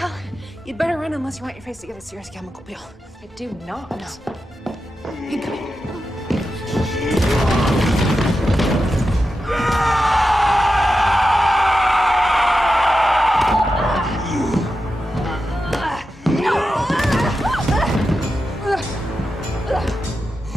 Well, you'd better run unless you want your face to get a serious chemical peel. I do not. Incoming.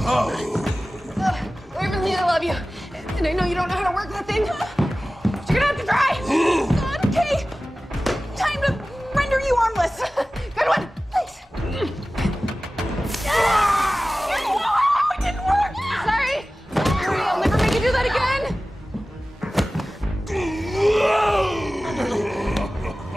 I oh. really I love you. And I know you don't know how to work that thing. But you're gonna have to try.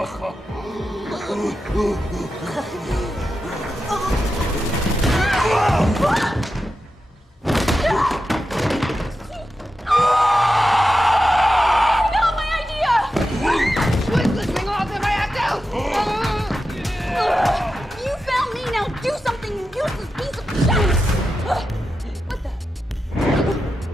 To.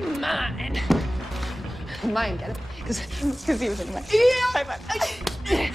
Mine. Mine, get it? Because he was in mine. Yeah, mine. Okay.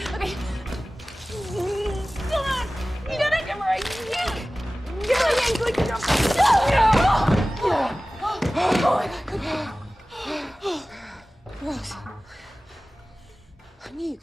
Come on. You gotta give her a yank. Give her a yank like you don't. Oh my god. Gross. I knew you